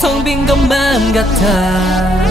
텅 빈 것만 같아.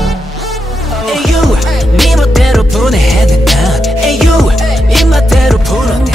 에휴 네 멋대로 분해해도 난 에휴 입맛대로 풀어대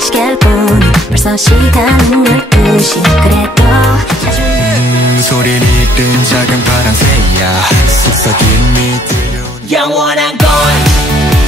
시계를 보니 벌써 시간은 12시 그래도. 음, 소리를 잃은 작은 파랑새야. 속삭임이 들려 영원한 건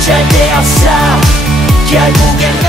절대 없어. 결국엔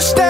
understand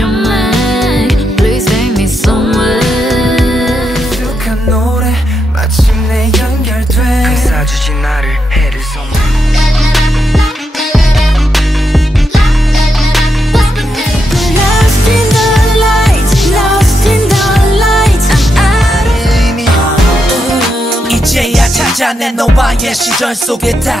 찾아낸 너와의 시절 속에 다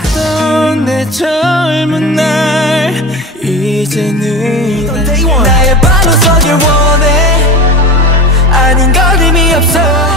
내 젊은 날 이제는 나의 바로 서길 원해. 아닌 걸 의미 없어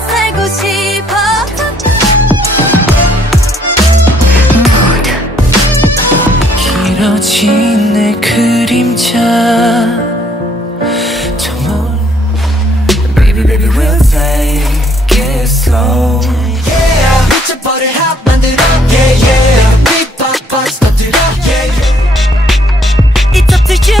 만들어 Yeah yeah Big bang buzz 터뜨려 Yeah yeah It's up to you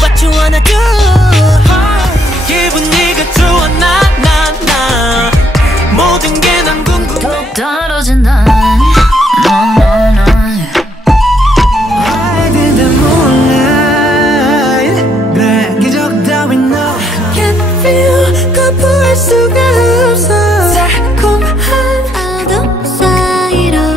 What you wanna do